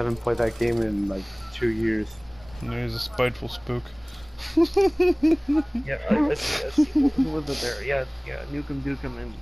haven't played that game in like two years. And he's a spiteful spook. Yeah, I, I see, I see. Who who was it there? Yeah, yeah, Nukem Dukem and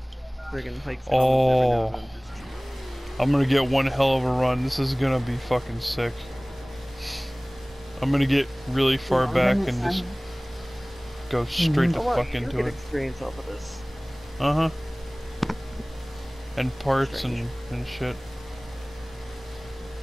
friggin' Hikes. and Oh. Now just- I'm gonna get one hell of a run. This is gonna be fucking sick. I'm gonna get really far I'm back and just go straight the Come on, fuck into it. experience off of this. Uh huh. And parts and, and shit.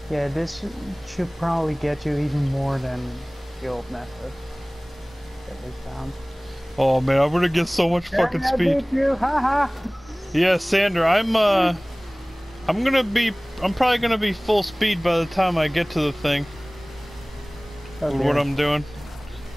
Yeah, this should probably get you even more than the old method that we found. Oh man, I'm gonna get so much fucking Yeah, I speed. beat you, haha. Yeah, Sander, I'm uh, I'm gonna be, I'm probably gonna be full speed by the time I get to the thing. Oh, with what I'm doing.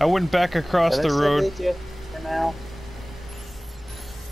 I went back across But I the road. for now.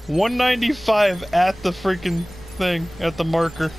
195 at the freaking thing, at the marker.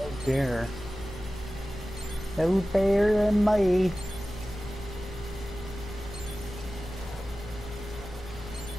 Oh dear. No better than me.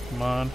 Come on,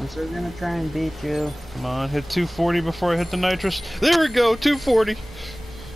I'm still gonna try and beat you. come on, hit 240 before I hit the nitrous. There we go, 240.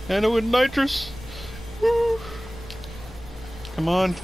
And it with nitrous. Woo. Come on,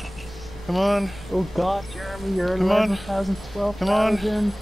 come on. Oh god, Jeremy, you're Come on. 11,000, Come on. 12,000.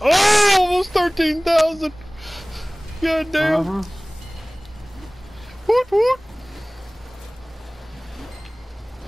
Oh, almost 13,000. God damn. Uh-huh. Woot woot.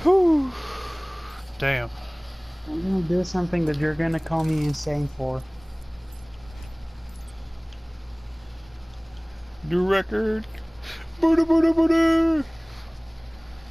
Whew. Damn. I'm gonna do something that you're gonna call me insane for. New record. Booda booda booda.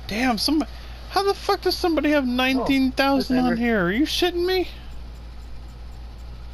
Damn, some. How the fuck does somebody have 19,000 on here? Are you shitting me?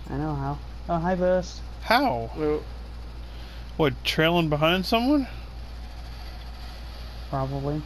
I know how. Oh, hi, Bus. How? Well, What, trailing behind someone? Probably.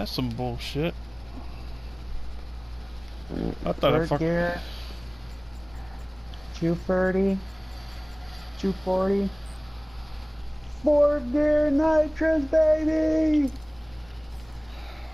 That's some bullshit. Mm, I thought I Third fucking. gear. 230. 240. Fourth gear nitrous, baby!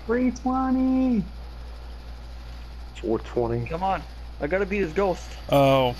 320! 420. come on. I gotta beat his ghost. Oh.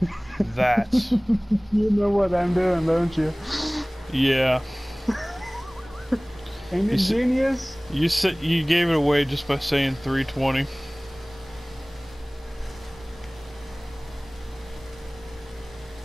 that. You know what I'm doing, don't you? Yeah. Ain't You it s- genius? You said you gave it away just by saying 320.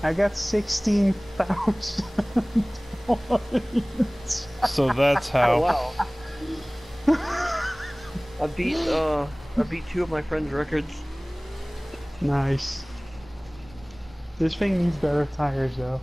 I got 16,000 points. So that's Oh how. wow. I beat uh I beat two of my friends' records. Nice. This thing needs better tires, though.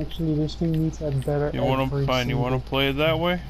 Actually, this thing needs a better. You want to every fine? You want to play it that way?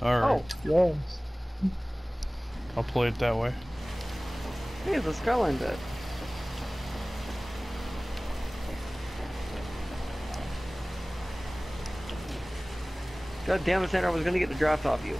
All right, Oh, Yes. I'll play it that way. hey, the skyline bed. God damn it, Sandra, I was gonna get the draft off you.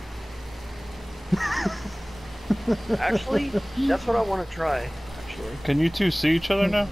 Actually, that's what I want to try. Actually, Can you two see each other now?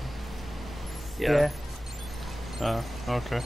yeah. Uh, okay.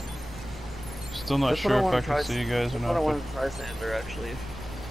Still not That's what I sure if I can see you guys or That's what I not. want to try, Sander. Actually, if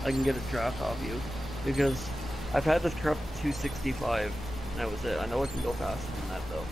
I can get a draft off you, because I've had this car up to 265, and that was it. I know I can go faster than that though.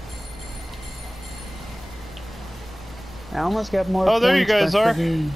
I almost got more. Oh, there you guys by are. friggin-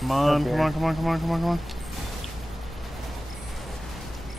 But come on, come on, come on, come on, come on, come on,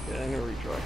Yeah, I'm gonna retry.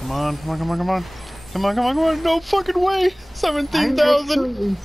come on, come on, come on, come on, come on, come on, come on! No fucking way! Seventeen thousand. I'm actually in,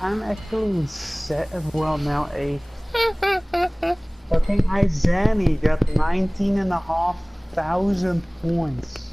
I'm actually in set of well now a fucking Izani got 19 and a half thousand points.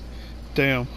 Damn.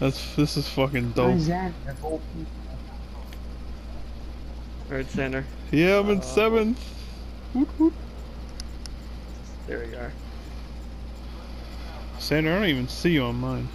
That's this is fucking dope. Izani, of all people. Alright, Sander. Yeah, I'm in Uh, seventh. Woot woot. There we are. Sander, I don't even see you on mine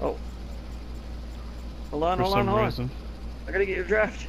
Oh. Hold on, for hold on, some hold on. reason. I gotta get your draft.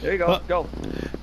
There you go. Uh, go.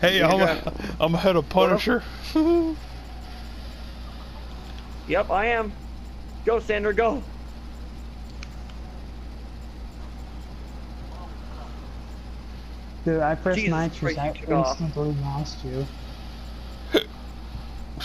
Hey, I'm, yeah. I'm ahead of Punisher. Yep, I am. Go, Sander, go. Dude, I pressed Jesus nitrous, Christ, I you off. instantly lost you.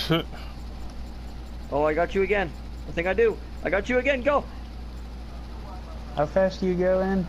Oh, I got you again. I think I do. I got you again. Go. How fast do you go in?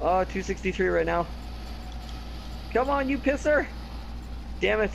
Uh, 263 right now. Come on, you pisser! Damn it.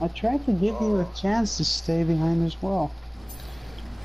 I tried to give you a chance to stay behind as well.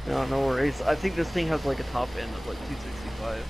No, no worries. I think this thing has like a top end of like 265.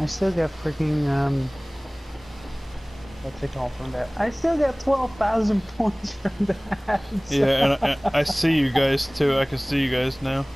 I still got freaking um. What's it called from that? I still got twelve thousand points from that. Yeah, and I, and I see you guys too. I can see you guys now.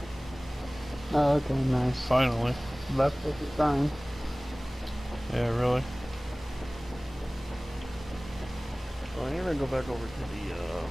Oh, okay, nice. Finally. Left at the time. Yeah, really. Well, I'm gonna go back over to the, uh...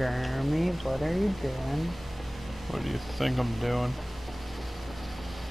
Jeremy, what are you doing? What do you think I'm doing?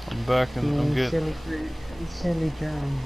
I'm back and I'm You getting. silly, gr- silly Jeremy.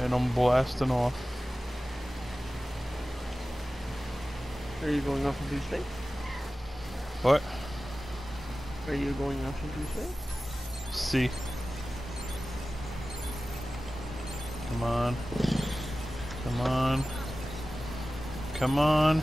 And I'm blasting off. Are you going off of these space? What? Are you going off into space? See. Come on. Come on. Come on.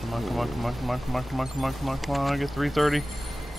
Come on, come on, come on, come on, come on, come on, come on, come on, come on, get 330.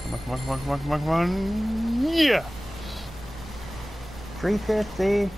Come on, come on, come on, come on, come on, come on. Yeah! 350.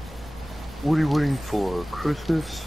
What are you waiting for? Christmas?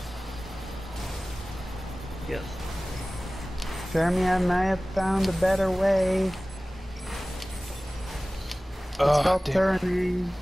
Yes. Jeremy, and I have found a better way. It's Oh, called damn. turning.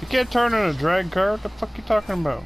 You can't turn in a drag car. What the fuck you talking about?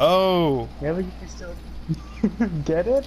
Oh, Yeah, but you can still get it.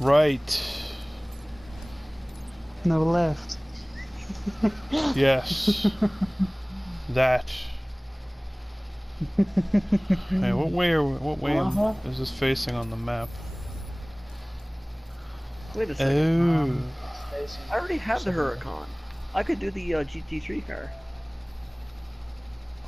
right. No left. Yes. that. Hey, what way are we, what way Uh-huh. is this facing on the map? Wait a second. Oh. I already have the Huracan. I could do the uh, GT3 car.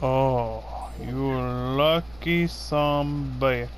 Oh, you lucky some bitch.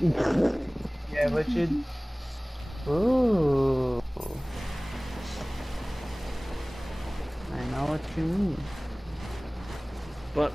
Yeah, but you. Ooh. I know what you mean. But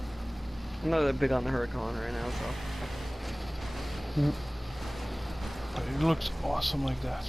I'm not that big on the Huracan right now, so. It looks awesome like that.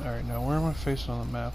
Alright, now where am I facing on the map?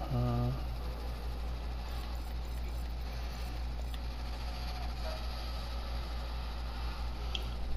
Uh,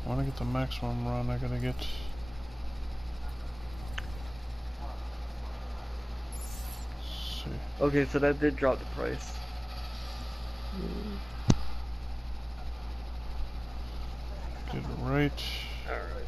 I want to get the maximum run, I gotta get... Let's see. Okay, so that did drop the price. Get it right. Alright.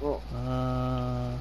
Well, Uh,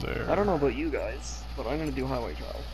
there. I don't know about you guys, but I'm gonna do highway trials.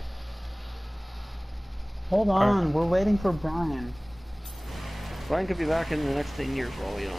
Hold Alright. on, we're waiting for Brian. Brian could be back in the next 10 years for all you know.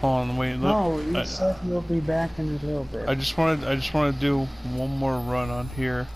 Hold on, wait. Let, No, he I- said he'll be back in a little bit. I just wanted I just want to do one more run on here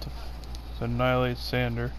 to, to annihilate Sander,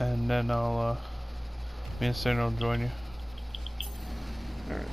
and then I'll uh, me and Sander will join you. Alright.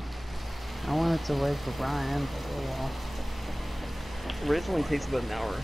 I wanted to wait for Brian, but oh well. The only takes about an hour.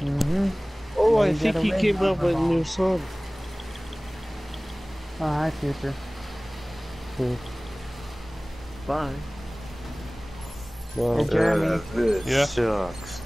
Mm-hmm. Oh, I think he came up with a new song. Oh, hi, Future. Bye. Well, Hey, Jeremy, this Yeah. sucks.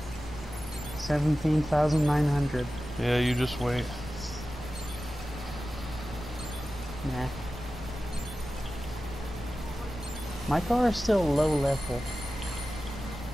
17,900. Yeah, you just wait. Nah. My car is still low level.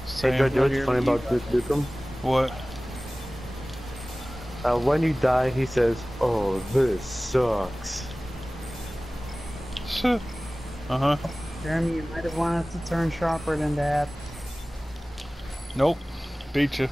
Same. Hey, Judge, you know what's funny about Duke Dukem? What? Uh, when you die, he says, "Oh, this sucks." Shit. Uh huh. Jeremy, you might have wanted to turn sharper than that. Nope. Beat you.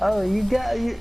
Oh, you got you,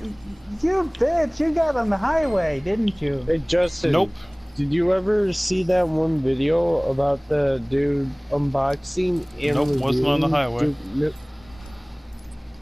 you bitch! You got on the highway, didn't you? Hey, Justin. Nope. Did you ever see that one video about the dude unboxing and Nope, wasn't on the highway. Duke Nu-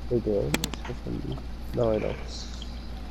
do I have this one? No, I don't.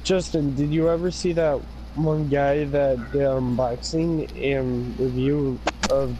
Justin, did you ever see that one guy that did unboxing and review of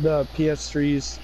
the PS3's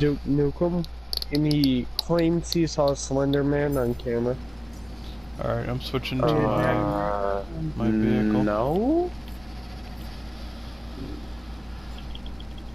Duke Nukem? And he claims he saw Slender Man on camera. Alright, I'm switching to my, Uh, my vehicle. No.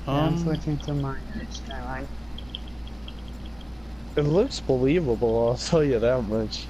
Yeah, I'm Um, switching to my Skyline. It looks believable, I'll tell you that much.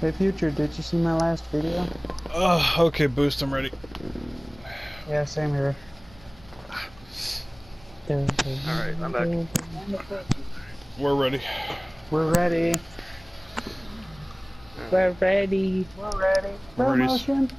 Hey, Future, did you see my last video? uh, okay, boost, I'm ready. Yeah, same here. Alright, I'm back. We're ready. We're ready. We're ready. We're ready. We're ready. Promotion.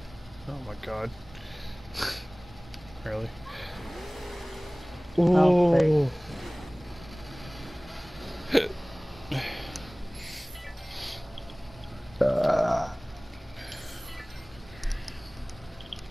Oh my god. Really? Oh, thank-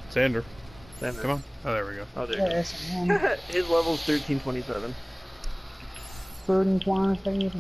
Sander. Then- come on. Oh, there we go. Oh, there you Yes, um, go. His level's 1327. food and quantitative.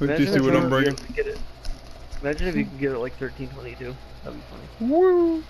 Wait, do you see if what I'm could bringing? get- Get it. Imagine if you could get it like 1322. That'd be funny. Woo!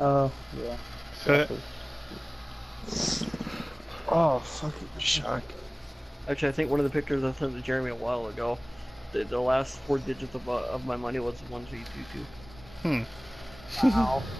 Oh, yeah. Uh, Oh, fucking shock. Actually, I think one of the pictures I sent to Jeremy a while ago, the, the last four digits of, uh, of my money was 1322. hmm. Wow.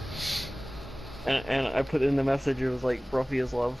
And, and I put in the message, it was like, Bruffy is love.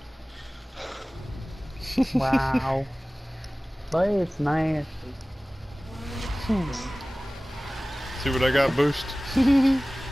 wow. But it's nice. See what I got, boost?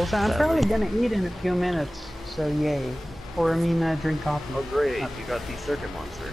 Also, I'm probably gonna eat in a few minutes, so yay. Or I mean, uh, drink coffee. Oh great, you got the circuit monster.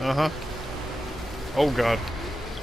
Uh huh. Oh god.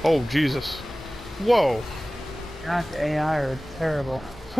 Oh Jesus. Whoa. God, AI are terrible.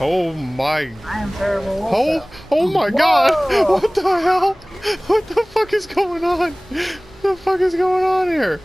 oh my. I am terrible. Oh, also. oh my god! What the hell? What the fuck is going on? What the fuck is going on here?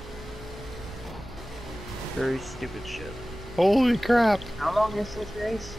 Very stupid shit. Holy crap. How long is this race?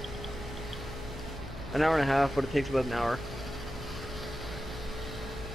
An hour and a half, but it takes about an hour.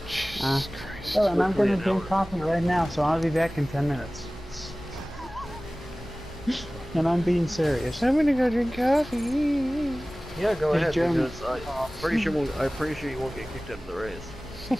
Jesus Uh, Christ. Oh, and I'm gonna drink coffee right now, so I'll be back in 10 minutes. and I'm being serious. I'm gonna go drink coffee. Yeah, go Hey, ahead, Jeremy. because I, am pretty sure we'll, I'm pretty sure you won't get kicked out of the race.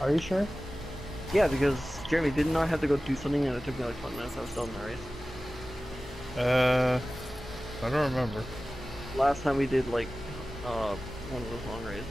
Are you sure? Yeah, because Jeremy did not have to go do something, and it took me like 20 minutes. I was still in the race. Uh, I don't remember. Last time we did like uh one of those long races.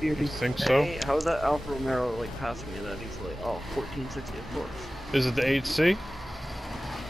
You think so? Hey, how is that Alfa Romero like passing me that easily? Oh, 1460 of course. Is it the 8C?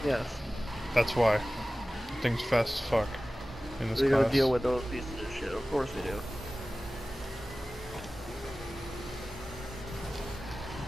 Yes. That's why. Thing's fast as fuck. In this We gotta deal with those pieces of shit. Of course we do.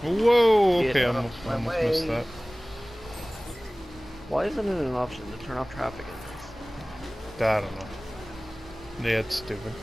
Whoa! Okay, I almost, almost missed that. Why isn't it an option to turn off traffic in this? I don't know. Yeah, it's stupid.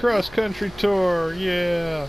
Cross country tour, yeah.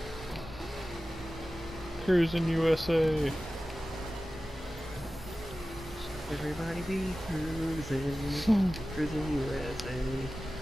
Cruising USA. Everybody be cruising, cruising USA.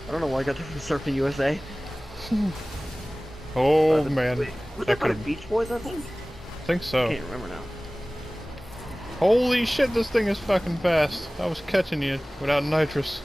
I don't know why I got that from Surfing USA. Oh Uh, the- man, wait, was that that by the Beach Boys? I think. I think I so. can't remember now. Holy shit, this thing is fucking fast. I was catching you without nitrous.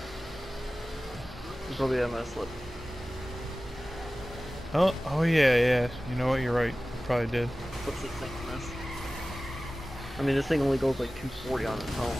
It's probably a mess slip. Oh, oh yeah, yeah. You know what? You're right. You probably did. What's this thing on this? I mean, this thing only goes like 240 on its own.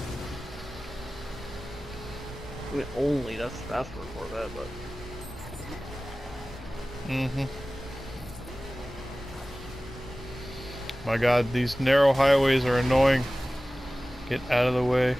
I mean, only that's fast for a Corvette, but Mm-hmm. My god, these narrow highways are annoying. Get out of the way.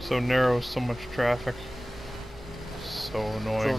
So narrow, so much traffic. So annoying.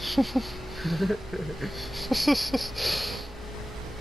so annoying.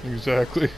exactly.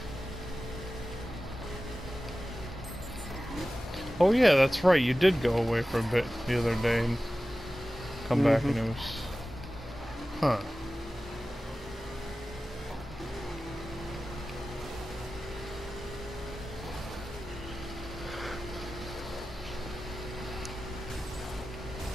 Oh yeah, that's right. You did go away for a bit the other day. And come back Mhm. and it was, huh?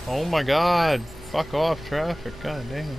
Oh my god! Fuck off traffic, god damn.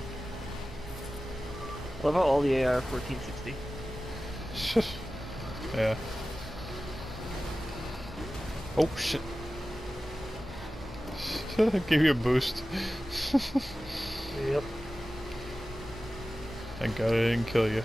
I love how all the AR 1460. yeah. Oh shit. Give you a boost. Yep. Thank god I didn't kill you.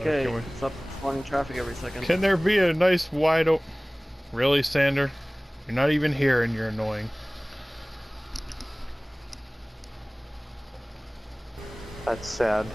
Okay, we- stop spawning traffic every second. can there be a nice wide open... Really, Sander? You're not even here and you're annoying. That's sad.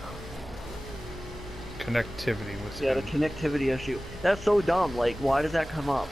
Connectivity with Yeah, the connectivity issue. That's so dumb. Like, why does that come up?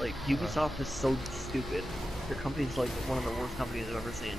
Like, uh-huh. Ubisoft is so stupid. Their company's like one of the worst companies I've ever seen.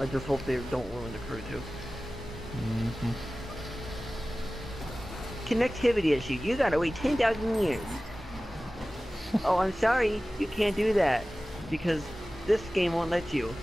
I just hope they don't ruin the crew too. Mhm. Connectivity issue. You gotta wait 10,000 years. oh, I'm sorry. You can't do that. Because this game won't let you.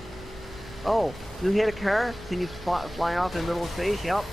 Oh, you hit a car? Then you fly, off in the middle of space? Yep.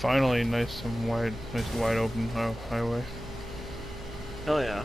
Finally, nice and wide, nice wide open highway. Oh yeah.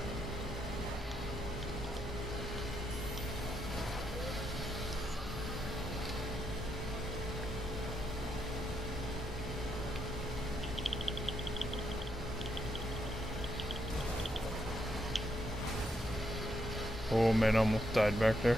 Oh man, almost died back there.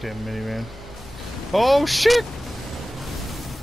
Damn minivan. Oh shit!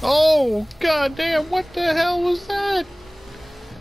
Oh god damn! What the hell was that?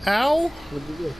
Ow! What did you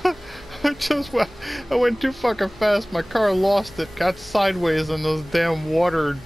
do? I just went, I went too fucking fast. My car lost it, got sideways on those damn water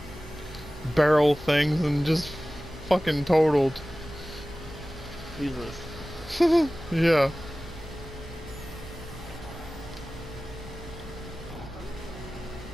barrel things, and just fucking totaled. Jesus. yeah.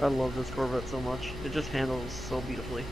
I love this Corvette so much. It just handles so beautifully.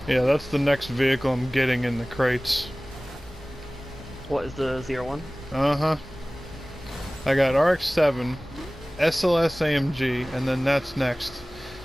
Yeah, that's the next vehicle I'm getting in the crates. What is the zero one? Uh huh. I got RX-7, SLS AMG, and then that's next.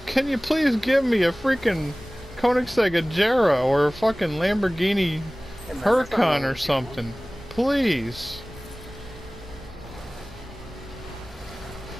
Can you please give me a freaking Koenigsegg Agera or a fucking Lamborghini Huracan or something? Please.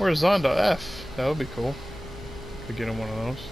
Or a Zonda F. That would be cool. To get him one of those.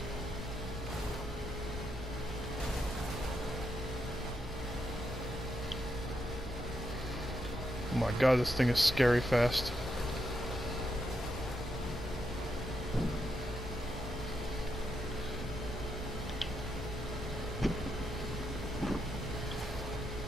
Oh my god, this thing is scary fast.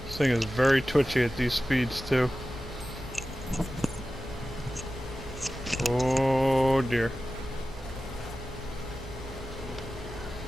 This thing is very twitchy at these speeds too. Oh dear.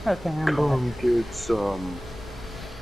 Okay, I'm back. Come get some.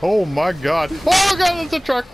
Oh my god. Oh god, it's a truck!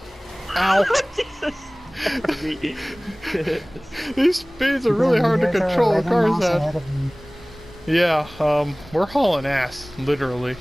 Ow. Jesus. These speeds are really hard to You guys are control 11 cars miles at. ahead of me. Yeah, um, we're hauling ass, literally.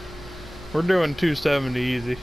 We're doing 270 easy.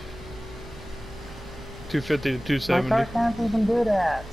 250 to My 270. car can't even do that.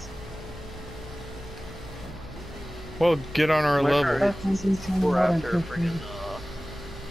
Well, get on our My level. is We're after freaking. Uh,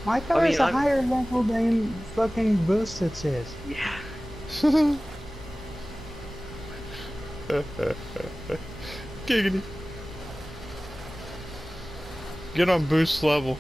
My car I mean, is a I'm- higher level than fucking boosted is. yeah. Giggity. Get on boost level.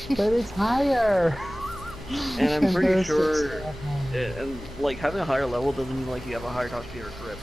But it's higher. And I'm pretty boosted sure, stuff. it, and like having a higher level doesn't mean like you have a higher top speed or grip.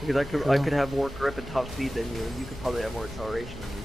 Because I could I could have more grip and top speed than you, and you could probably have more acceleration than me.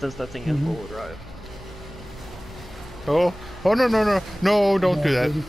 Since that thing has Mhm. four-wheel drive. Oh, oh no, no, no, no, don't do that. 80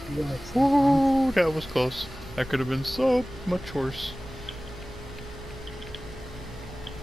Ooh, that was close. That could have been so much worse.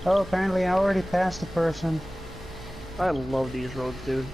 Oh, apparently I already passed the person. I love these roads, dude.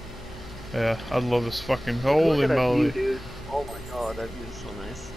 Yeah, I love this fucking holy at that view, moly. dude. Oh my god, that view is so nice.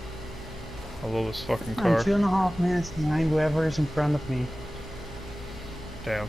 I love this fucking I'm car. two and a half minutes behind whoever is in front of me. Damn.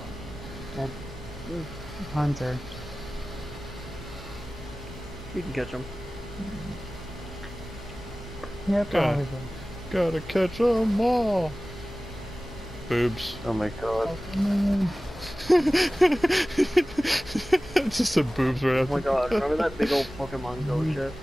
That hunter. You can catch him. Yeah, God. probably. Gotta catch 'em all. Boobs. Oh my god. Just said boobs right Oh my god, remember that big old Pokemon Go shit?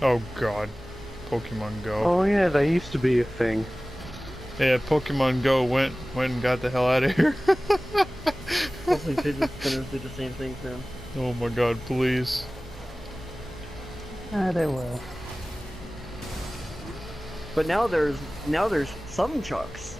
Oh god. Pokemon Go. Oh yeah, that used to be a thing. Yeah, Pokemon Go went went and got the hell out of here. Hopefully fidget spinners do the same thing soon. Oh my god, please. Ah, they will. But now there's now there's some chucks.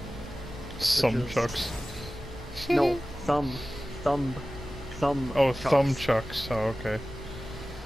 Some is- chucks. No, thumb, thumb, thumb. Oh, chucks. thumb chucks. Oh, okay.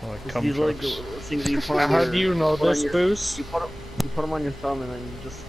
Like cum these like chucks. little things that you put on How your- do you know put on this, your- Boost? You put 'em- you put them on your thumb and then you just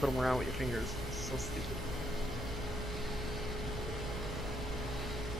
put them around with your fingers. It's so stupid.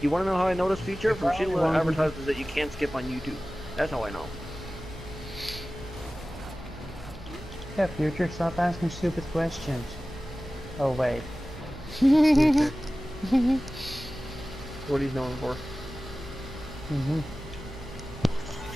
You want to know how I know this feature? From probably shitty won't advertisements that you can't skip on YouTube. That's how I know. Yeah, future, stop asking stupid questions. Oh, wait. What he's known for. Mm-hmm.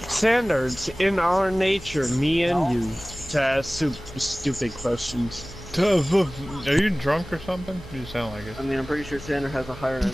Standards in our nature, me and you, to ask stupid questions. Are you drunk or something? You sound like it. I mean, I'm pretty sure Sander has a higher uh,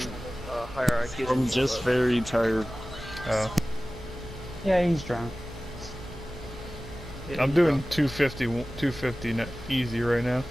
higher IQ. than I'm just but- very tired. Oh. Yeah, he's drunk. Yeah, I'm doing drunk. 250, 250 easy right now.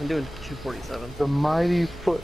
I'm doing 247, The mighty foot.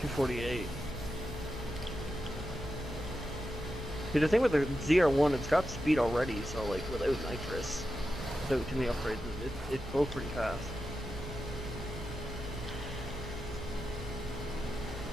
248. See, the thing with the ZR1, it's got speed already, so like without nitrous, without too many upgrades, it, it goes pretty fast.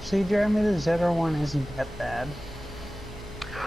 See, Jeremy, the ZR1 isn't that bad.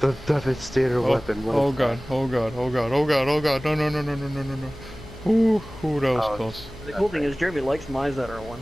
the devastator Oh, weapon. What oh god, oh god, oh god, oh god, oh god, no, no, no, no, no, no, no, no. Ooh, ooh, that was Oh. close. The cool thing is Jeremy likes my ZR1.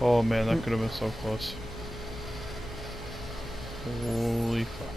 Oh man, that could have been so close. Holy fuck.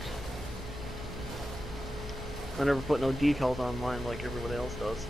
I never put no decals on mine like everybody else does.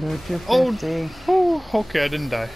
Do Oh. 250. Ooh, okay, I didn't die.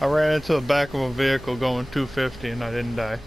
I ran into the back of a vehicle going 250 and I didn't die.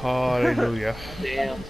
Hallelujah. Damn.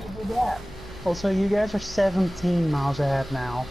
Also, you guys are 17 miles ahead now.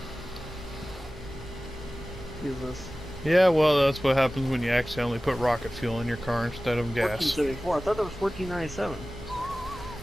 Use this. yeah, well, that's what happens when you accidentally put rocket fuel in your car instead of gas. 1474. I thought that was 1497.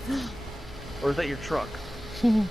or is that your truck? Hmm?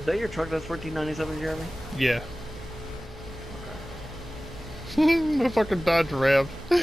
Is that your truck that's 1497, Jeremy? Yeah. the fucking Dodge Ram. the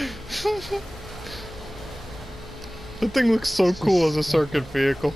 thing looks so cool as a circuit vehicle.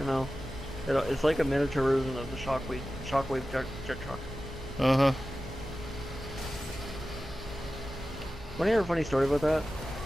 I know. It, it's like a miniature version of the Shockwave, Shockwave jet, jet truck. Uh huh. Want to hear a funny story about that?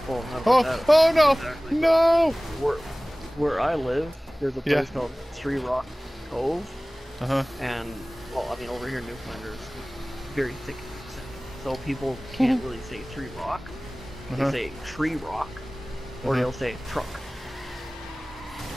Well, not Oh, that. oh no, Exactly. no. Where, where I live, there's a place Yeah. called Three Rock Cove, Uh huh. and well, I mean over here in Newfoundland, there's very thick accent, so people can't really say Three Rock. They Uh-huh. say Tree Rock, or Uh-huh. they'll say truck.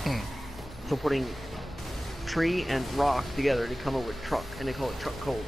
Hmm. So putting tree and rock together to come up with truck, and they call it truck cove.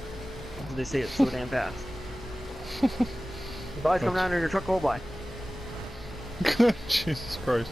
They say it so damn fast. Guys, come down here, your truck cove by. Jesus Christ.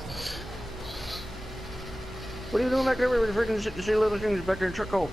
What are you doing back there with the freaking shit, the shitty little things back there in truck cove?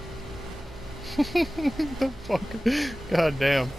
the fuck? God damn.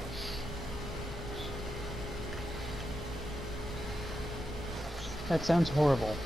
That sounds horrible.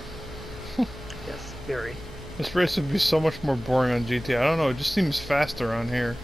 Yes, very. This race would be so much more boring on GTA. I don't know. It just seems faster on here,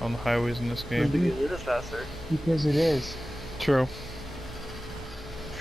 on the highways in this game. Because it is faster. Because it is. True.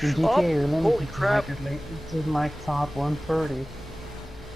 In Oh, GTA, you're limited holy crap. like, at least like top 130.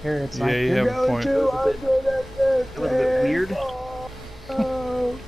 Here it's Yeah, like, you have a point. to It was a bit- 150. It bit weird. Oh.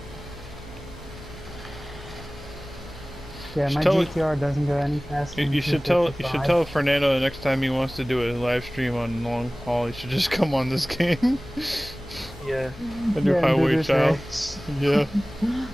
Yeah, Should my tell GTR doesn't go any faster. You, than you should tell you should tell Fernando the next time he wants to do a live stream on long haul, he should just come on this game Yeah. and do Yeah, highway this style. race. Yeah.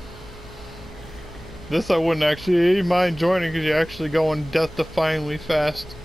This I wouldn't actually mind joining because you're actually going death-defyingly fast.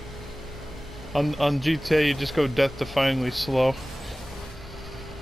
On on GTA, you just go death-defyingly slow.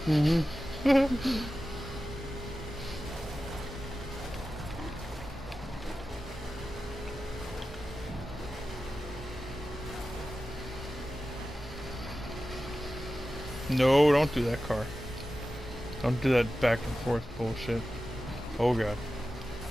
Mm-hmm. No, don't do that car. Don't do that back and forth bullshit. Oh god.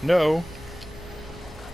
No.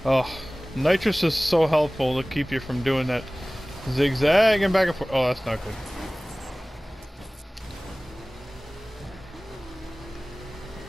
Oh, nitrous is so helpful to keep you from doing that zigzag and back and forth. Oh, that's not good.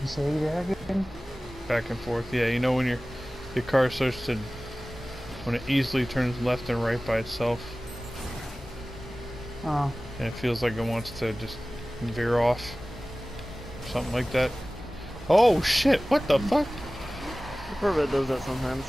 You say that again? Back and forth. Yeah, you know when your your car starts to when it easily turns left and right by itself, Oh, and it feels like it wants to just veer off, something like that. Oh shit! What the fuck? The Corvette does that sometimes.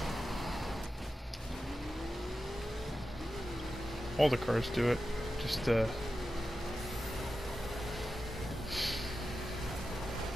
All the cars do it. Just uh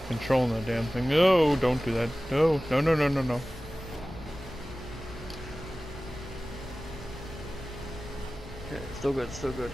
controlling that damn thing. No, don't do that. No, no, no, no, no, no. Okay, still good, still good.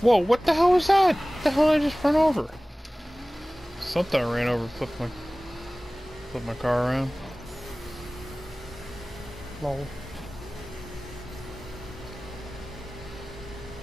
Whoa, what the hell was that? What the hell did I just run over? Something I ran over, flipped my flipped my car around. lol.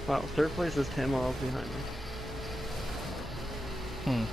Wow, third place is 10 miles behind me. Hmm.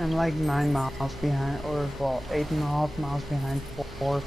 I'm like nine miles behind, or well, eight and a half miles behind fourth.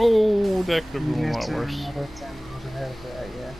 Oh, that could have been a lot worse. Another ten miles ahead of that, yeah.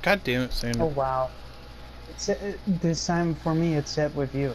God damn it, Sam! Oh wow. It's uh, this time for me. It's set with you.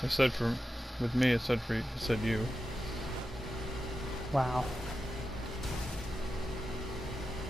I said for with me, it said for it said you. Wow.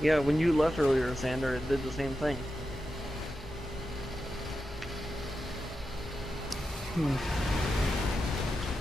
Yeah, when you left earlier, Sander, it did the same thing. Hmm.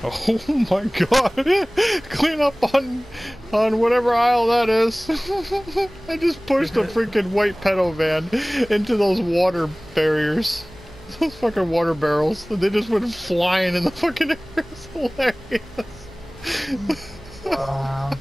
Oh my god! Clean up on on whatever aisle that is. I just pushed a freaking white pedo van into those water barriers. Those fucking water barrels. They just went flying in the fucking air. It's hilarious. Wow.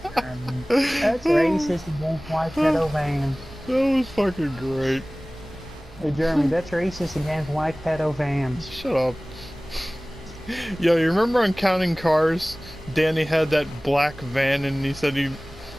Jeremy. That's racist against white pedo vans. That was fucking great. Hey Jeremy, that's racist against white pedo vans. Shut up. Yo, you remember on Counting Cars, Danny had that black van and he said he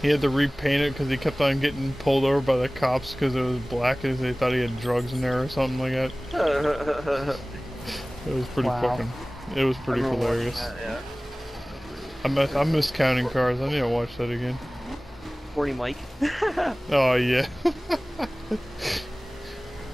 he had to repaint it because he kept on getting pulled over by the cops because it was black and they thought he had drugs in there or something like that. It was pretty Wow. fucking. It was pretty I remember watching hilarious. that, yeah. I miss, I miss Counting Cars. I need to watch that again. Sporty Mike. Oh yeah.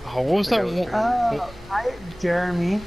oh, what was that was one? trying- Uh, I, Jeremy,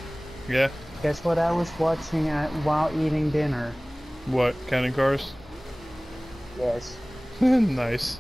Yeah. guess what I was watching at, while eating dinner? What? Counting Cars? Yes. nice.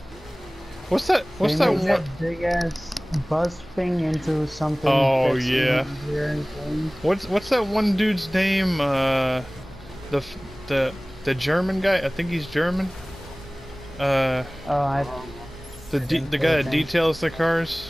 What's that? What's they that made one? that big ass buzz thing into something. Oh, yeah. easier and things. What's what's that one dude's name? Uh, the the the German guy. I think he's German. Uh, Oh, I, the de- didn't the guy that details the cars.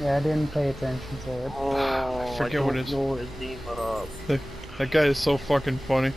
yeah, I didn't pay attention to it. Oh, forget I what don't his- know his name, but uh, That guy is so fucking funny.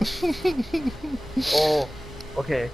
oh, okay.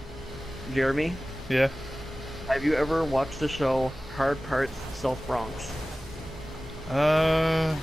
Jeremy, Yeah. have you ever watched the show Hard Parts South Bronx? Uh.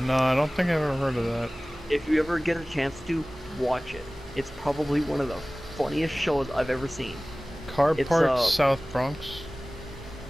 No, I don't think I've ever heard of that. If you ever get a chance to watch it, it's probably one of the funniest shows I've ever seen. Car It's, Parts uh, South Bronx.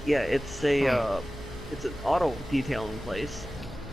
Yeah, it's a Huh. uh, it's an auto detailing place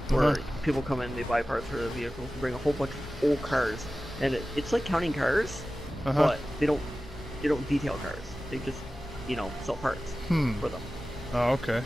where Uh-huh. people come in, they buy parts for the vehicles, bring a whole bunch of old cars, and it, it's like counting cars, Uh-huh. but they don't they don't detail cars. They just you know sell parts Hmm. for them. Oh, okay.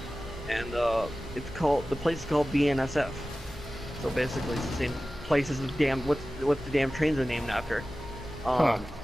And uh, it's called the place is called BNSF. So basically, it's the same place as the damn what's what the damn trains are named after. Um, Huh.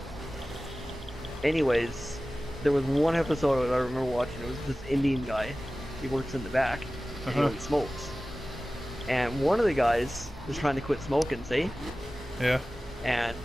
Anyways, there was one episode that I remember watching. It was this Indian guy. He works in the back. Uh-huh. he smokes. And one of the guys was trying to quit smoking. See? Yeah. and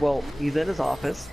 well, he's in his office,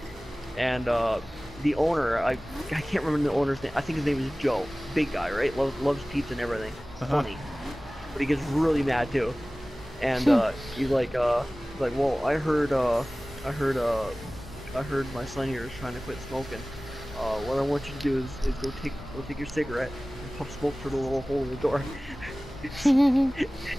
and uh, the owner, I I can't remember the owner's name. I think his name is Joe. Big guy, right? Loves loves pizza and everything. Uh-huh. Funny, but he gets really mad too. And uh, he's like, uh, he's like, well, I heard, uh, I heard, uh, I heard my son here is trying to quit smoking. Uh, what I want you to do is, is go take go take your cigarette and puff smoke through the little hole in the door. and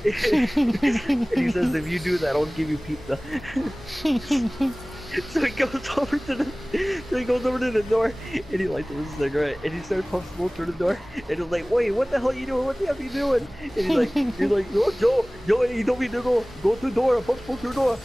he says, if you do that, I'll give you pizza. so he goes over to the, so he goes over to the door, and he lights his cigarette, and he starts puffing smoke through the door, and he's like, wait, what the hell are you doing? What the hell are you doing? And he's like, he's like, oh, Joe, Joe, he told me to go, go to the door, puff smoke through the door.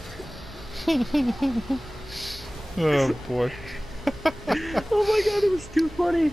Oh boy. Oh my god, it was too funny.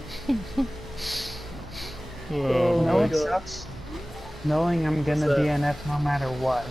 Oh, You Oh know my God. sucks? Knowing I'm gonna What's that? DNF no matter what.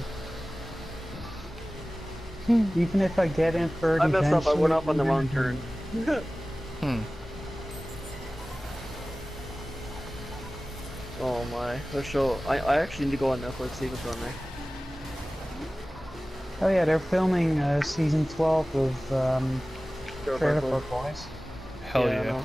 Even if I get in for I messed up, I went eventually, off on the I'm wrong turn. Hmm. Oh my, the show, I, I actually need to go on Netflix, see what's on there. Oh yeah, they're filming uh, season 12 of um, Trailer Trailer Park Park Boys. Hell I yeah.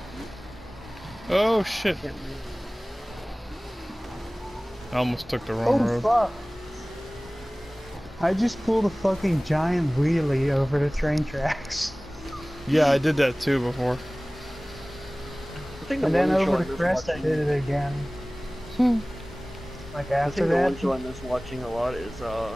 Oh shit. I almost took the wrong Oh road. fuck! I just pulled a fucking giant wheelie over the train tracks. Yeah, I did that too before. I think the And then over the missed crest I did it again. Hmm. Like I after think the one that, show I miss watching a lot is uh,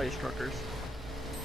Ice Truckers.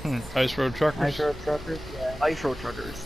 Hmm. Ice Road Truckers. I drove truckers. Yeah. Ice Road Truckers.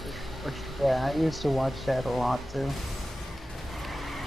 Yeah, I used to watch that a lot too.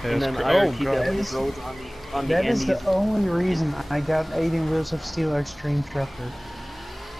Yeah, and then great. IRT oh god. roads on the on the That is Andes. the only reason I got 18 Wheels of Steel Extreme Trucker.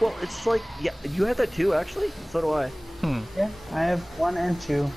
Well, it's like yeah, you have that too actually. So do I. Hmm. Yeah, I have one and two.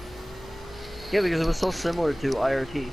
Yeah, because it was so similar to IRT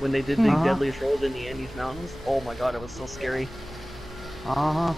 when they did the Uh-huh. deadliest road in the Andes Mountains. Oh my god, it was so scary. Uh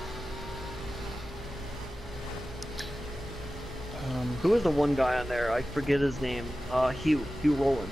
Um, Who was the one guy on there? I forget his name. Uh, Hugh. Hugh Rowland.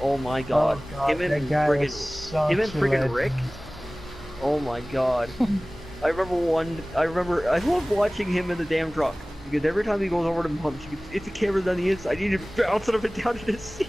Oh my god. Oh god, him and guy friggin' was such him and friggin' legend. Rick? Oh my god. I remember one. I remember. I love watching him in the damn truck because every time he goes over to punch, you can, if the camera's on the inside, you need to bounce it up and down in his seat.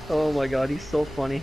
Oh my god, he's so funny.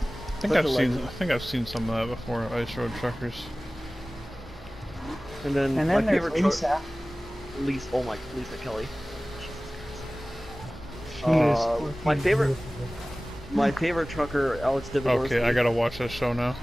I think Such I've seen. I think I've seen some of that before. Ice Road Truckers. And then, And my then there's favorite Lisa. Lisa. Oh my, Lisa Kelly. Uh, my favorite- My favorite trucker, Alex Debogorski. Okay, I gotta watch that show now.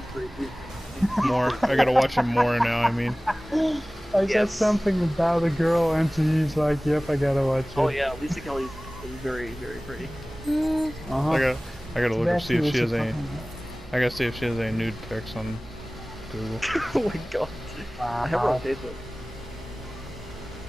More. I gotta watch it more now. I mean. I said something about a girl and she's like, yep, I gotta watch it. Oh yeah, Lisa Kelly's is very, very pretty. Uh-huh. I gotta. I gotta look up see if she has a any. I gotta see if she has any nude pics on Google. oh my god. I have her Wow. on Facebook.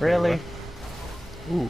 Really? Ooh.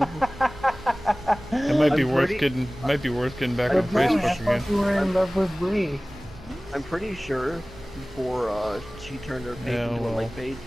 It might be I'm worth pretty- getting. Might be worth getting back I'm on But I Facebook again. you were in love with Brie. I'm pretty sure before uh, she turned her page Yeah, into well. a like page,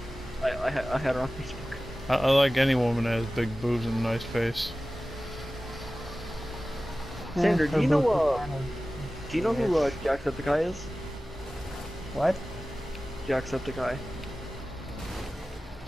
I, I, I had her on Facebook. I, I like any woman that has big boobs and a nice face. Sander, do you know, uh, Do you know who uh, Jacksepticeye is? What? Jacksepticeye.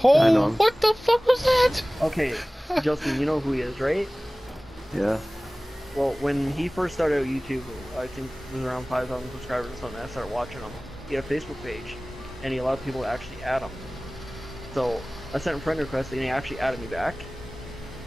Oh, know him. what the fuck was that? Okay, Justin, you know who he is, right? Yeah. Well, when he first started out YouTube, I think it was around 5,000 subscribers or something. I started watching him. He had a Facebook page, and he allowed people to actually add him. So I sent a friend request, and he actually added me back.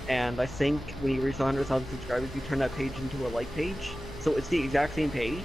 And I think when he reached 100,000 subscribers, you turn that page into a like page. So it's the exact same page.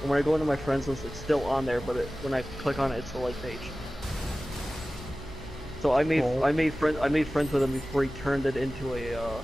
And when I go into my friends list, it's still on there, but it, when I click on it, it's the like page. So I made. I made friend I made friends with him before he turned it into a uh,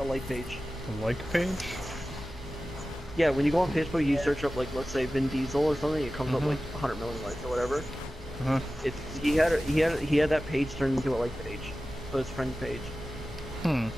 a like page. A like page? Yeah, when you go on Facebook, you search up like let's say Vin Diesel or something, it comes Mhm. up like 100 million likes or whatever. Uh-huh. It's he had he had he had that page turned into a like page, so his friend page. Hmm.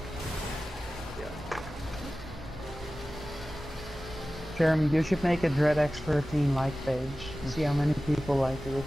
Jeremy, you should make a Dread X13 like page. See how many people like it.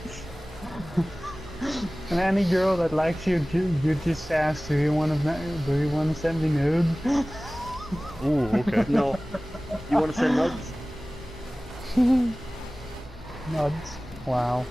and any girl that likes you, you, you just ask, do you want to, do you want to send me nude? Ooh, okay. No, you want to send nuts? Nuts. Wow.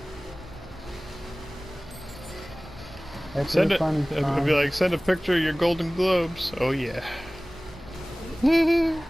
That's Send a it. funny I'd be like, send a picture of your Golden Globes. Oh yeah.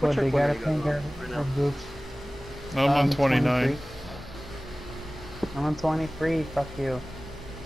What, they got a finger right or boobs? I'm on Um, 29. 23. I'm on 23, fuck you.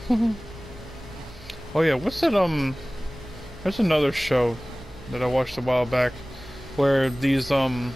Oh yeah, what's that? Um, there's another show that I watched a while back, where these um,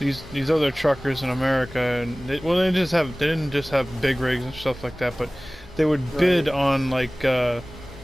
these these other truckers in America, and they, well, they just have they didn't just have big rigs and stuff like that, but they would bid on like uh,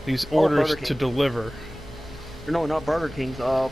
these Oh, orders Burger to deliver. Or no, not Burger King's. Uh,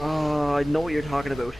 uh, I know what you're talking about.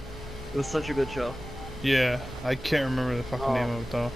It was such a good show. Yeah, I can't remember the fucking Oh. name of it though.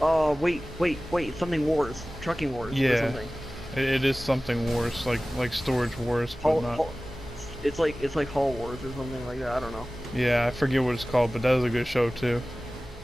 Uh, wait, wait, wait, something wars, trucking wars, or Yeah. something. It, it is something worse, like like storage wars, but Haul, not. Haul- it's like it's like Haul Wars or something like that. I don't know. Yeah, I forget what it's called, but that was a good show too.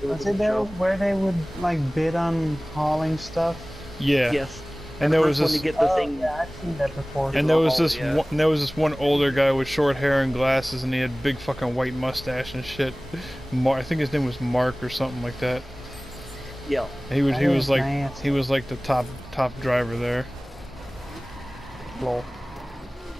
Was Was it good there show. where they would like bid on hauling stuff? Yeah, Yes. And there the was this. one to get the oh, thing. yeah, I've seen that before. And there was Oh, this yeah. one, there was this one older guy with short hair and glasses, and he had big fucking white mustache and shit. Mar- I think his name was Mark or something like that. Yeah. He was he was like nice. he was like the top top driver there. Lol.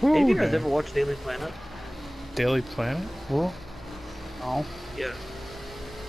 Any of you guys ever watched Daily Planet? Daily Planet? Ooh. Oh, Yeah.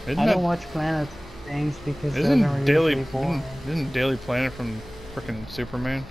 Isn't I that don't watch Planet things because isn't those are Daily usually boring. isn't, isn't Daily Planet from freaking Superman?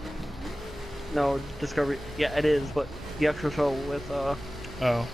No, Discovery. Yeah, it is, but the actual show with uh, Oh,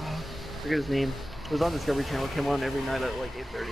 I forget his name. It was on Discovery Channel. It came on every night at like 8:30.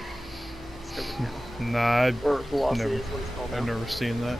Discovery Channel. nah, I, Or Velocity Never- is what it's called I've now. never seen that.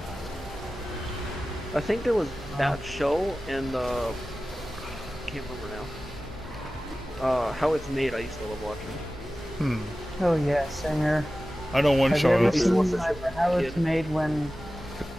I think there was that show and uh, can't remember now. Uh, How It's Made. I used to love watching. Hmm. Oh yeah, singer. I know one Have show. you ever seen how it's made when,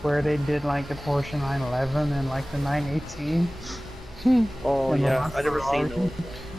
where they did like the Porsche 911 and like the 918? Oh And the yeah, I never seen Ferrari. those.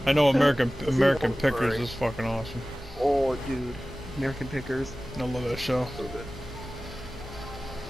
I know American American not Pickers Ferrari. is fucking awesome. Oh dude, American Pickers. I love that show. So good.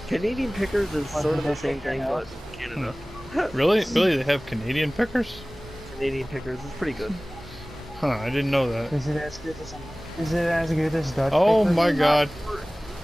Canadian Pickers is What, sort of the same pick your thing, but? Canada. Hmm. Really? Really? They have Canadian Pickers? Canadian Pickers is pretty good. Huh? I didn't know that. Is it as good as is it as good as Dutch? Oh Pickers? my god.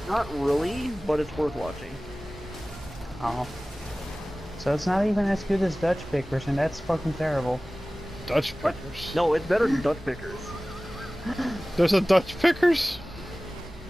Not really, but it's worth watching. Oh. So it's not even as good as Dutch Pickers, and that's fucking terrible. Dutch What? Pickers. No, it's better than Dutch Pickers. There's a Dutch Pickers?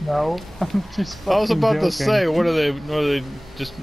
No, I'm just. I was fucking about to say, what are they? What are they just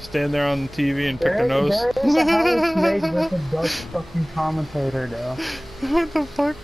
stand there on the TV and pick There, their nose? there is a how it's made with a Dutch fucking commentator, though. what the fuck?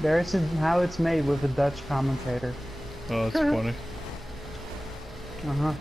There is a how it's made with a Dutch commentator. Oh, that's funny. Uh huh.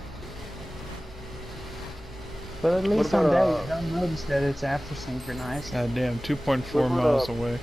But at least on about, that, uh, you don't notice that it's after synchronized. God damn, 2.4 What about, miles uh, away.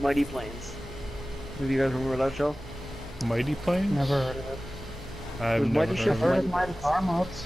Mighty Planes. Do you guys remember that show? Mighty Planes? Never heard of it. I've Was never Mighty heard of Heard of Mighty Car Mods?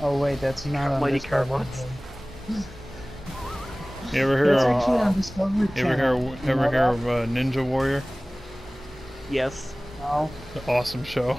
Oh wait, that's not on Mighty Car Discovery. Mods. You ever hear? Of- actually on Discovery You ever hear? You Ever hear of uh, Ninja Warrior? Yes. No. Awesome show.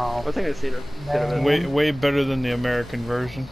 Oh. I think I've seen it. No. Bit of it. Way way better than the American version.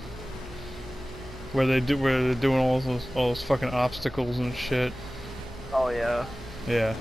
Where they do where they're doing all those all those fucking obstacles and shit. Oh yeah. Yeah.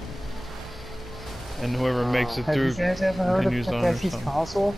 And whoever makes it Have through you guys ever heard of continues on or Takeshi's. Castle?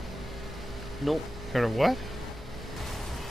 Nope. Heard of what?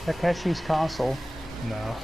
Takeshi's Castle No.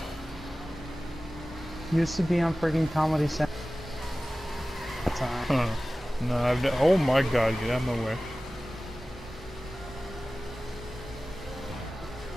used to be on freaking Comedy Central. Huh. No, I've. Oh my god, get out of my way.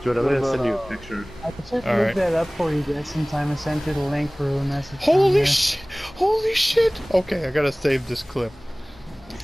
Dude, I'm gonna send you uh, a picture. I just All looked right. that up for you guys sometime and sent you the link for a message. Holy shit! Holy shit! Okay, I gotta save this clip.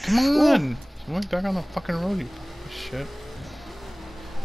Come on! Someone back on the fucking road, you fucking shit.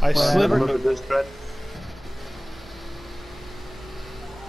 I Well, slipped. This thread.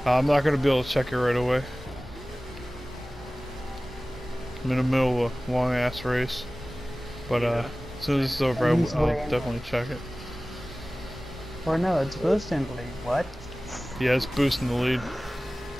I'm not gonna be able to check it right away. I'm in the middle of a long ass race. But uh, as soon as it's over, I, He's will definitely check it. Or no, it's boosting the lead. What? Yeah, it's boosting the lead.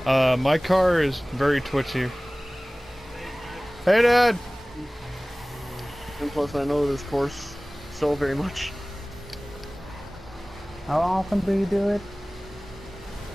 Uh, my car is very twitchy. Hey, Dad! And plus, I know this course so very much. How often do you do it?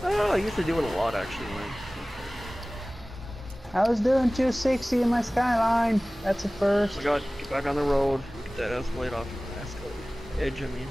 Oh, I used to do it a lot actually. When I was doing 260 in my Skyline. That's a first. I got get back on the road, get that Escalade off Escalade edge. I mean,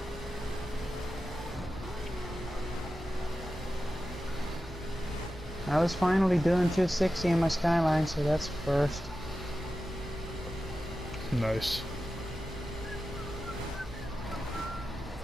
I was finally doing 260 in my Skyline, so that's first. Nice.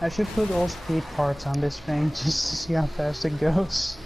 I should put all speed parts on this thing just to see how fast it goes.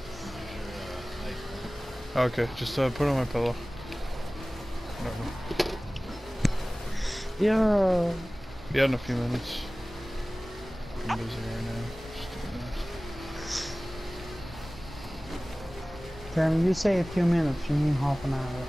Okay, just uh, put on my pillow. Yeah. Yeah, in a few minutes. I'm busy right now. Just doing this. Jeremy, you say a few minutes, you mean half an hour.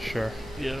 Sure. yeah,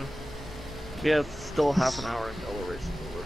yeah. It's still half an hour until the race is over.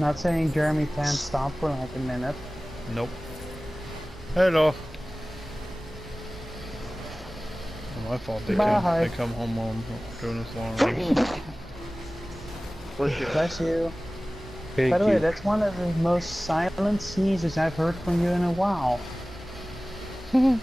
Not saying Jeremy can't stop for like a minute. Nope. Hello. Not my fault. They come, Bye. they come home while I'm doing this long race. Bless you. Bless you. Thank By the you. way, that's one of the most silent sneezes I've heard from you in a while.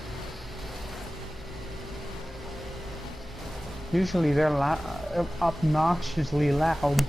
Usually they're lou- uh, obnoxiously loud.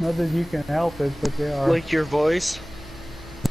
Not that you can help it, but they are. Like your voice.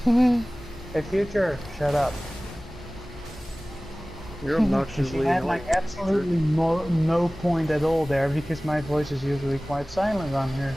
Hey, future, shut up. You're She obnoxiously had like absolutely no, no point at all there because my voice is usually quite silent on here.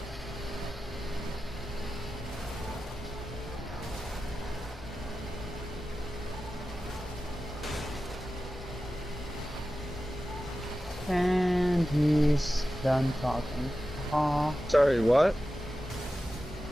And he's done talking. Aw, Sorry, what?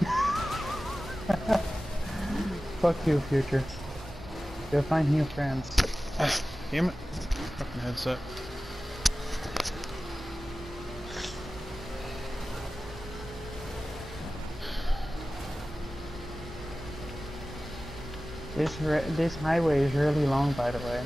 fuck you, future. Go find new friends. Damn it. Fucking headset. This this highway is really long, by the way.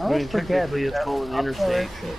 I I mean, forget. technically it's called an interstate. there-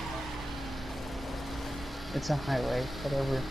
It's a highway, whatever.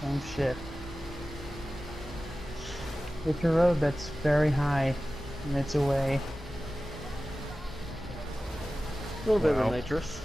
Same shit. It's a road that's very high, and it's away. A little bit Wow. of nitrous.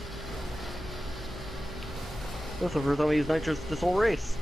That's the first time I used nitrous this whole race.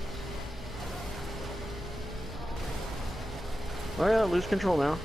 Oh yeah, lose control now.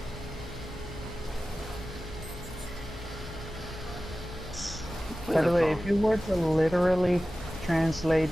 By the way, if you were to literally translate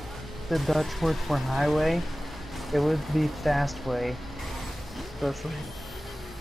the Dutch word for highway, it would be fast way. That's right.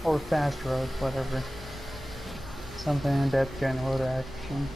Or fast road, whatever. Something in that general direction.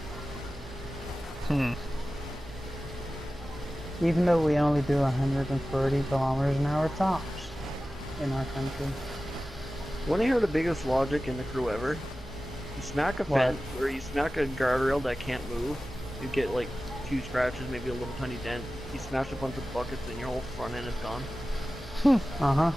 Hmm. Even though we only do 130 kilometers an hour tops in our country. Want to hear the biggest logic in the crew ever? You smack a What? fence, or you smack a guardrail that can't move, you get like two scratches, maybe a little tiny dent. You smash a bunch of buckets and your whole front end is gone. Uh-huh.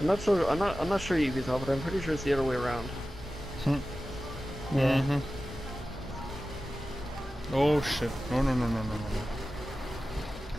I'm not sure. I'm not. I'm not sure you can tell, but I'm pretty sure it's the other way around. Hmm. Yeah. hmm Oh shit. No, no, no, no, no, no, no.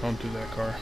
Don't do that car.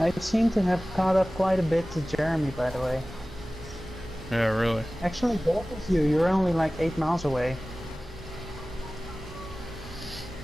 I seem to have caught up quite a bit to Jeremy, by the way. Yeah, really. Actually, both of you, you're only like 8 miles away.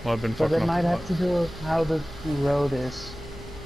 Well, I've been But fucking it up might have lot. to do with how the road is.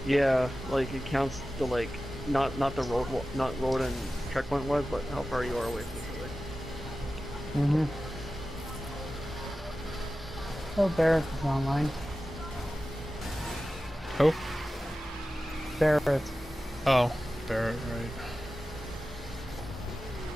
Yeah, like it counts to like not not the road not road and checkpoint wise, but how far you are away from each other. Mm-hmm. Oh, Barrett is online. Who? Barrett. Oh, Barrett, right.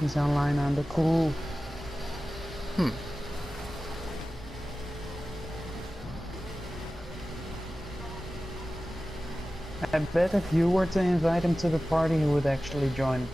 He's online on the cool. Hmm. I bet if you were to invite him to the party, he would actually join.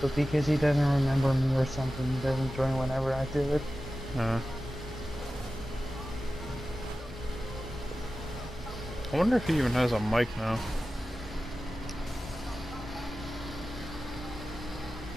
But because he doesn't remember me or something, he doesn't join whenever I do it. Uh, I wonder if he even has a mic now.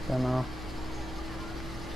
Don't know.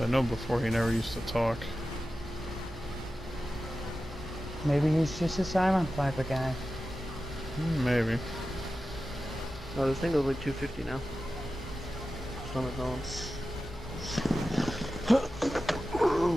I know before he never used to talk. Maybe he's just a silent type of guy. Hmm, Maybe. Oh, this thing goes like 250 now. It's on its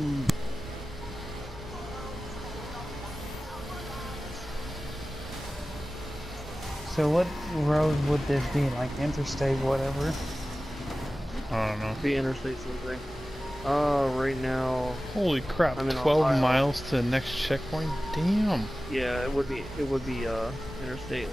own. So what road would this be? Like interstate, whatever? I don't know. Be interstate something. Uh, right now, Holy crap, I'm in 12 Ohio. miles to the next checkpoint? Damn. yeah, it would be it would be uh interstate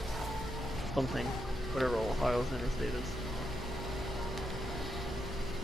something, whatever Ohio's interstate is.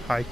Hi.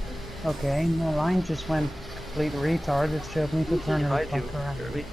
Okay, my line just went complete retard. It showed me to Who's turn saying it hi the around. Jeremy?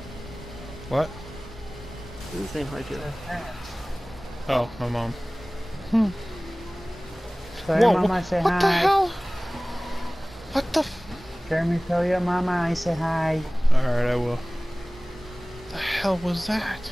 What? Who's saying hi to? Oh, my mom. Hmm. So Whoa, your wh- mama say hi. what the hell? What the f- Jeremy, tell your mama I say hi. Alright, I will. The hell was that?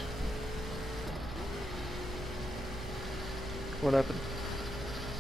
What happened?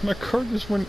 My car just went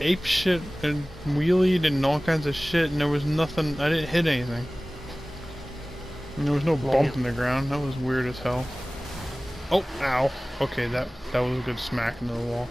ape shit and wheelied and all kinds of shit and there was nothing, I didn't hit anything. And there was no bump in the ground, that was weird as hell. Oh, ow. Okay, that, that was a good smack into the wall.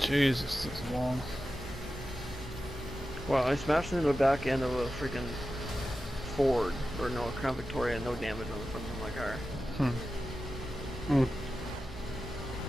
Jesus, this is long. Wow, I smashed into the back end of a freaking Ford, or no, a Crown Victoria, no damage on the front of my car. Hmm.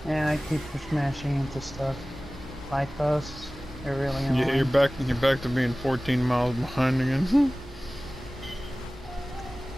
And I keep smashing into stuff. Light posts. They're really annoying. Yeah, you're back, you're back to being 14 miles behind again.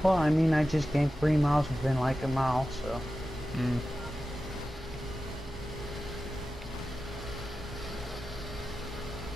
Well, I mean, I just gained three miles within like a mile, so. Mm.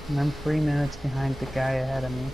And I'm three minutes behind the guy ahead of me.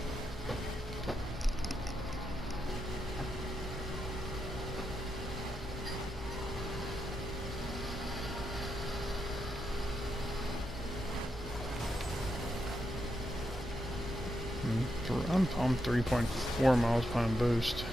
I'm, I'm 3.4 miles behind boost.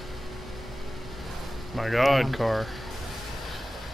My god, Um, car.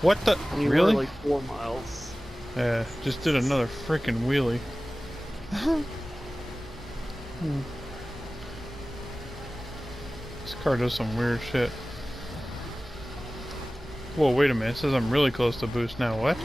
What the? You really? like four miles. yeah, just did another freaking wheelie. Hmm. This car does some weird shit. Whoa, wait a minute. It says I'm really close to boost now. What?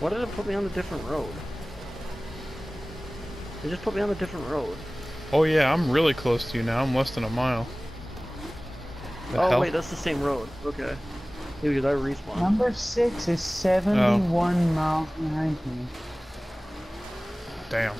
Why did it put me on a different road? It just put me on a different road. Oh yeah, I'm really close to you now. I'm less than a mile. The oh hell? wait, that's the same road. Okay. Yeah, because I respawned. Number six is 71 miles behind me. Damn.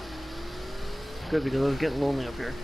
Good, because I was getting lonely up here.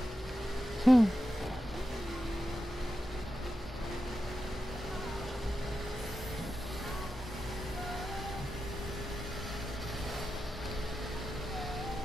Hmm.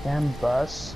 Damn bus.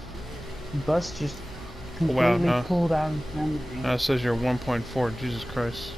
Bus just completely Wow, huh? pulled out in front of me. Now it says you're 1.4. Jesus Christ.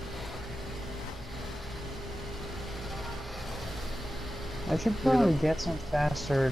I should probably get some faster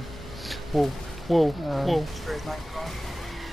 Whoa, whoa, uh, whoa. straight line car.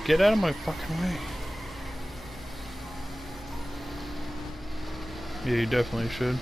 Get out of my fucking way. Yeah, you definitely should.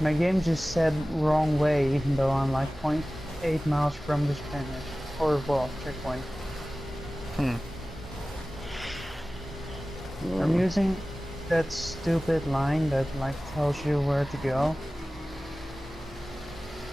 My game just said wrong way, even though I'm like 0.8 miles from the finish. Or, well, checkpoint. Hmm. I'm using that stupid line that like tells you where to go.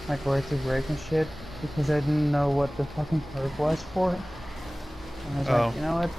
like where to brake and shit, because I didn't know what the fucking curve was for. And I was Oh. like, you know what?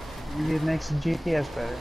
It makes the GPS better.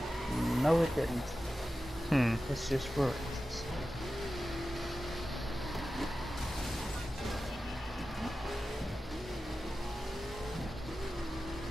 No, it didn't. Hmm. It's just for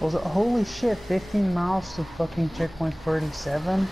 races. Also, holy shit, 15 miles to fucking checkpoint 37?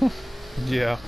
Yeah.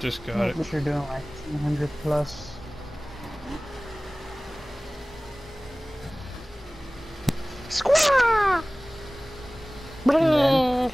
Just got it. What you're doing like 200 plus. Squaw! And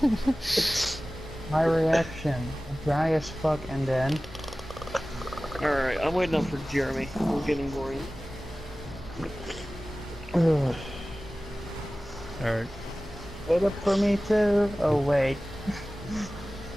My reaction, dry as fuck, and then Alright, I'm waiting up for Jeremy. We're getting boring. ugh, Alright. wait up for me too. Oh wait,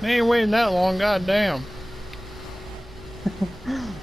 They ain't waiting that long, goddamn.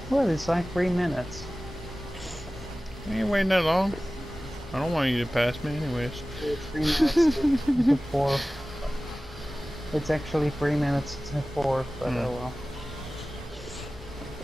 what? It's like three minutes. They ain't waiting that long. I don't want you to pass me anyways. It's three minutes to- before. It's actually three minutes to four, but Hmm. oh well.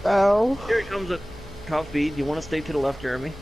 Oh. Here it comes a top speed. You want to stay to the left, Jeremy?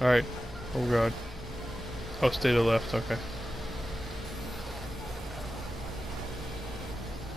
Alright. Oh god. Oh, stay to the left, okay.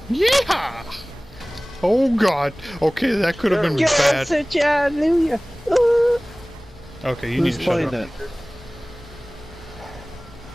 Yeah! Oh god. Okay, that could have been bad. Yes, hallelujah. Uh, Okay, you Who's need to shut up. that?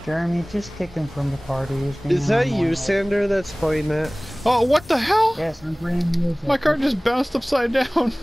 Jeremy, just kick him from the party. Is that normal. you, Sander, that's playing that? Oh, what the hell? Yes, I'm bringing music. My car just bounced upside down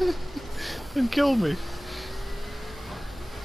and killed me.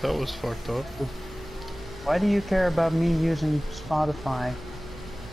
That was fucked up. Why do you care about me using Spotify?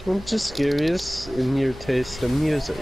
I'm just curious in your taste in music.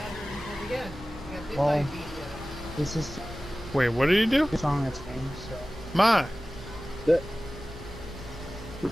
Well, this is Wait, what did he do? the song it's in, so. Ma! That-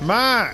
Ma!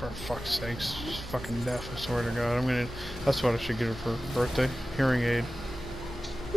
For fuck's sakes, she's fucking deaf, I swear to god. I'm gonna. That's what I should get her for birthday. Hearing aid.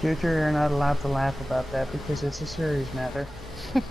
Future, you're not allowed to laugh about that because it's a serious matter.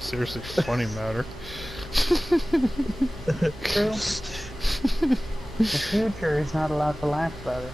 Seriously, funny matter. True. the future is not allowed to laugh about it.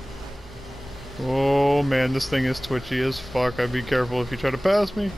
Oh man, this thing is twitchy as fuck. I'd be careful if you try to pass me.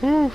Whew.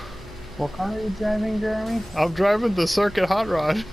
What car are you driving, Jeremy? I'm driving the circuit hot rod.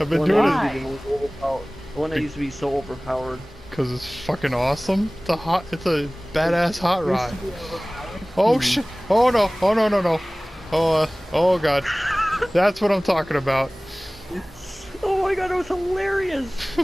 I've been one doing that it used to be the most overpowered- the one that used to be so overpowered. because it's fucking awesome. It's a hot, it's a badass hot rod. Oh shit! Oh no! Oh no! No no! Oh uh, oh god! That's what I'm talking about. Oh my god, it was hilarious!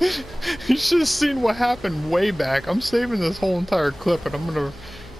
you should have seen what happened way back. I'm saving this whole entire clip and I'm gonna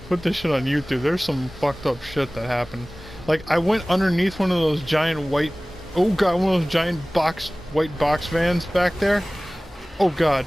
put this shit on YouTube. There's some fucked up shit that happened. Like I went underneath one of those giant white oh god, one of those giant box white box vans back there. Oh god.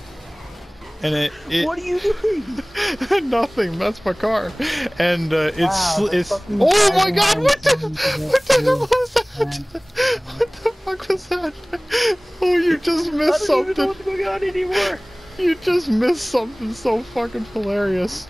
And it it What are you doing? nothing. That's my car. And uh, it's Wow, it's oh my god! What the what the hell was that? What the fuck was that? Oh, you just missed I missed don't even know something. what's going on anymore. You just missed something so fucking hilarious.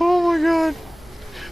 Oh my god.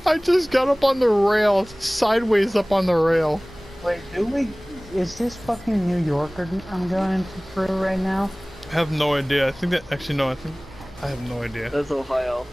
I just got up on the rail, sideways up on the rail. Wait, do we? Is this fucking New Yorker I'm going through right now? I have no idea. I think that actually no, I think I have no idea. That's Ohio,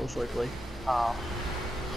most likely. Oh.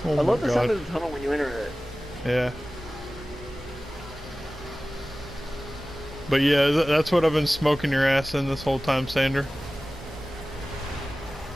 Oh I love the sound of the tunnel when you enter it. Yeah. But yeah, th- that's what I've been smoking your ass in this whole time, Sander.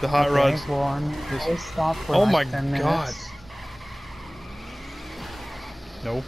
The hot okay, rods. Well, I'm I stopped for Oh like my 10 minutes. God. No.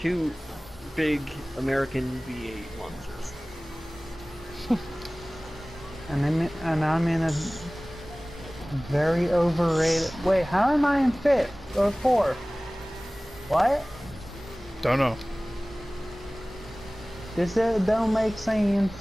Two big American V8 monsters. And I'm in, and I'm in a very overrated. Wait, how am I in fifth or fourth? What? Don't know. This uh, don't make sense.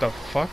The fuck?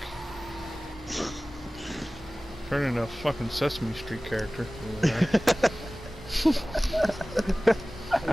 Turn into a fucking Sesame Street character.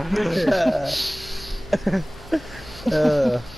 Uh, It's just-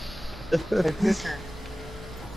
yeah,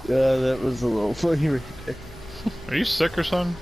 that was a little funny right there. Are you sick or something?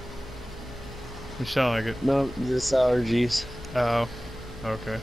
You sound like it. No, just allergies. Oh. Okay.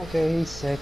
okay, he's sick.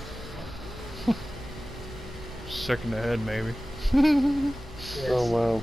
Sick in the head, maybe. Yes. Oh wow.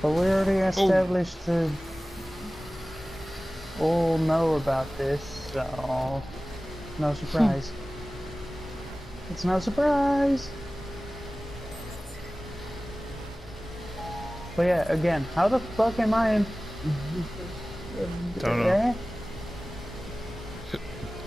But we already oh. established to all know about this, so no surprise. it's no surprise. But yeah, again, how the fuck am I in? Don't know. Eh?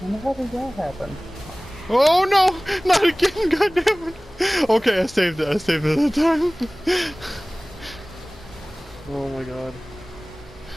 And how did that happen? Oh no! Not again, goddammit! Okay, I saved it. I saved it that time. Oh my god.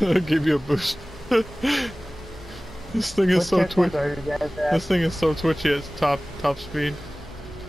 I'll give you a boost. this thing is What so twitchy. are you guys at? This thing is so twitchy at top top speed.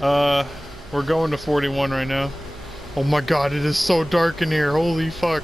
Uh, we're going to 41 right now. Oh my god, it is so dark in here. Holy fuck.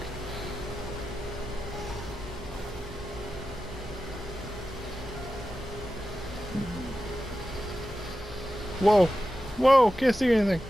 Whoa. Whoa, can't see anything.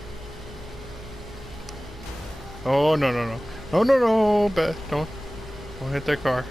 Oh, no, no, no. No, no, no. Bad. Don't. Don't hit that car.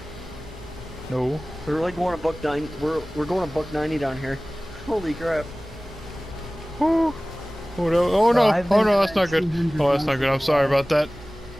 No. We're like going a buck nine. We're we're going a buck ninety down here. Holy crap! Oh, oh no, oh no, I've oh no, that's not good. Oh, that's not good. I'm sorry about that.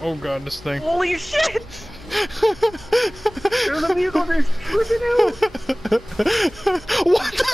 Oh god, this thing. Holy shit! There's a vehicle there's flipping out. what the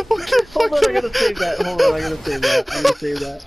What the Hold fuck? on, I gotta save that. Hold on, I gotta save that. I gotta save that.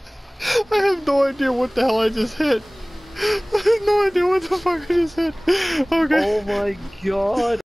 I have no idea what the hell I just hit. I have no idea what the fuck I just hit. Okay. Oh my god!